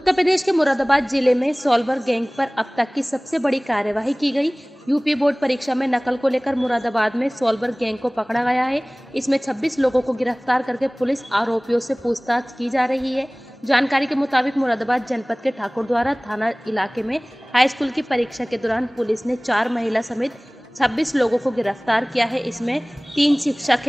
उत्तर प्रदेश के मुरादाबाद ज़िले में सॉल्वर गैंग पर अब तक की सबसे बड़ी कार्यवाही की गई। यूपी बोर्ड परीक्षा में नकल को लेकर मुरादाबाद में सॉल्वर गैंग को पकड़ा गया है। इसमें 26 लोगों को गिरफ़्तार करके पुलिस आरोपियों से पूछताछ की जा रही है। जानकारी के मुताबिक मुरादाबाद जनपद के ठाकुर द्वारा थाना इलाके में हाई स्कूल की परीक्षा के दौरान पुलिस ने चार महिला समेत 26 लोगों को गिरफ़्तार किया है। इसमें तीन शिक्षक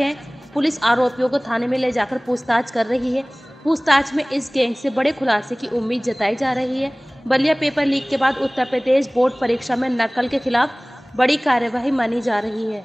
हैं। पुलिस आरोपियों को थाने में ले जाकर पूछताछ कर रही है। पूछताछ में इस गैंग से बड़े खुलासे की उम्मीद जताई जा रही है। बलिया पेपर लीक के बाद उत्तर प्रदेश बोर्ड परीक्षा में नकल के खिलाफ बड़ी कार्यवाही मानी जा रही है।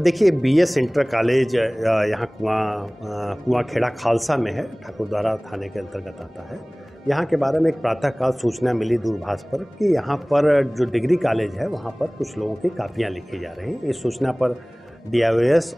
देखिए बी एस इंटर कॉलेज यहाँ कुआँ कुआँ खेड़ा खालसा में है, ठाकुरद्वारा थाने के अंतर्गत आता है। यहाँ के बारे में एक प्रातःकाल सूचना मिली दूरभाष पर कि यहाँ पर जो डिग्री कॉलेज है, वहाँ पर कुछ लोगों की कापियाँ लिखी जा रही हैं। इस सूचना पर डी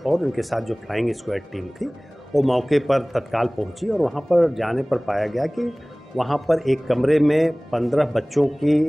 और उनके साथ जो फ्लाइंग स्क्वाड टीम थी, वो मौके पर तत्काल पहुँची और वहाँ पर जाने पर पाया गया कि वहाँ पर एक कमरे में पंद्रह बच्चों की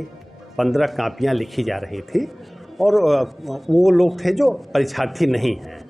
पंद्रह कापियाँ लिखी जा रही थी और वो लोग थे जो परीक्षार्थी नहीं हैं।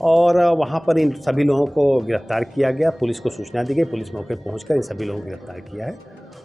और वहाँ पर इन सभी लोगों को गिरफ़्तार किया गया। पुलिस को सूचना दी गई, पुलिस मौके पहुँच इन सभी लोगों को गिरफ़्तार किया है।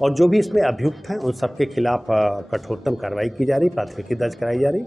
और जो भी इसमें अभियुक्त हैं, उन सबके खिलाफ कठोरतम कार्रवाई की जा रही, प्राथमिकी दर्ज कराई जा रही।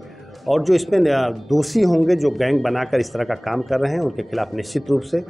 और जो इसमें दोषी होंगे, जो गैंग बनाकर इस तरह का काम कर रहे हैं, उनके खिलाफ निश्चित रूप से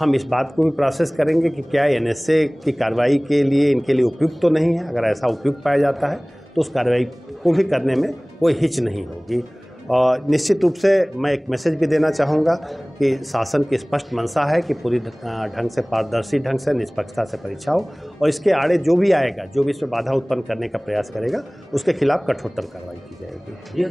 हम इस बात को भी प्रोसेस करेंगे कि क्या एनएसए की कार्रवाई के लिए, इनके लिए उपयुक्त तो नहीं है। अगर ऐसा उपयुक्त पाया जाता है तो उस कार्रवाई को भी करने में कोई हिच नहीं होगी। और निश्चित रूप से मैं एक मैसेज भी देना चाहूँगा कि शासन की स्पष्ट मंशा है कि पूरी ढंग से पारदर्शी ढंग से निष्पक्षता से परीक्षा हो और इसके आड़े जो भी आएगा जो भी इसमें बाधा उत्पन्न करने का प्रयास करेगा उसके खिलाफ कठोरतम कार्रवाई की जाएगी। ये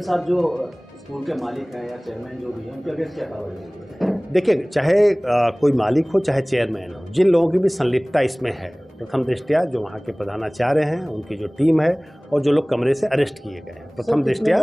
साहब जो स्कूल के मालिक हैं या चेयरमैन जो भी हैं उनके अगेंस्ट क्या कार्रवाई देखिए चाहे कोई मालिक हो चाहे चेयरमैन हो जिन लोगों की भी संलिप्तता इसमें है प्रथम दृष्टिया जो वहाँ के प्रधानाचार्य हैं उनकी जो टीम है और जो लोग कमरे से अरेस्ट किए गए हैं प्रथम दृष्टिया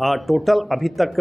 टोटल अभी तक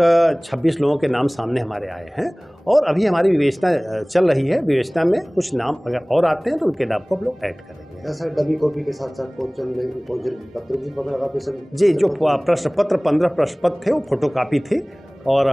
26 लोगों के नाम सामने हमारे आए हैं और अभी हमारी विवेचना चल रही है। विवेचना में कुछ नाम अगर और आते हैं तो उनके नाम को हम लोग ऐड करेंगे। सर कॉपी के साथ साथ पत्र भी पकड़ा जी जो प्रश्न पत्र पंद्रह प्रश्न पत्र थे वो फ़ोटो कापी थी और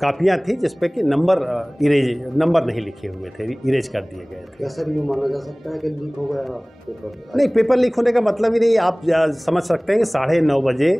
कापियाँ थी जिसपे कि नंबर इरेज नंबर नहीं लिखे हुए थे इरेज कर दिए गए थे। क्या सर यूँ माना जा सकता है कि लीक हो गया पेपर? नहीं पेपर लीक होने का मतलब ही नहीं आप समझ सकते हैं कि साढ़े नौ बजे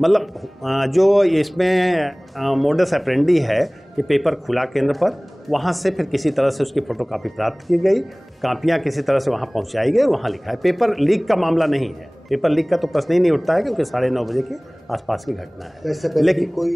मतलब जो इसमें मोडस अप्रेंडी है कि पेपर खुला केंद्र पर वहाँ से फिर किसी तरह से उसकी फ़ोटोकॉपी प्राप्त की गई कापियाँ किसी तरह से वहाँ पहुँचाई गई वहाँ लिखा है। पेपर लीक का मामला नहीं है। पेपर लीक का तो प्रश्न ही नहीं उठता है क्योंकि साढ़े नौ बजे के आसपास की घटना है। तो लेकिन कोई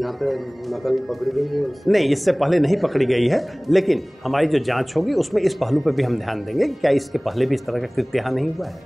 यहाँ पे नकल पकड़ी गई है नहीं इससे पहले नहीं पकड़ी गई है लेकिन हमारी जो जाँच होगी उसमें इस पहलू पर भी हम ध्यान देंगे कि क्या इसके पहले भी इस तरह का कृत्य नहीं हुआ है।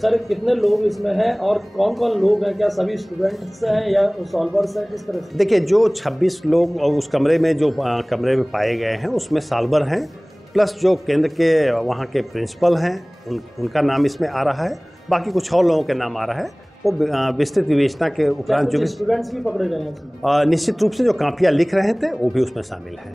सर कितने लोग इसमें हैं और कौन कौन लोग हैं? क्या सभी स्टूडेंट्स हैं या सॉल्वर्स हैं? किस तरह से? देखिए जो 26 लोग उस कमरे में जो कमरे में पाए गए हैं उसमें सालवर हैं प्लस जो केंद्र के वहाँ के प्रिंसिपल हैं उन उनका नाम इसमें आ रहा है। बाकी कुछ और लोगों के नाम आ रहा है। वो विस्तृत विवेचना के उपरांत जो भी स्टूडेंट्स भी पकड़े गए हैं निश्चित रूप से जो कापियाँ लिख रहे थे वो भी उसमें शामिल हैं।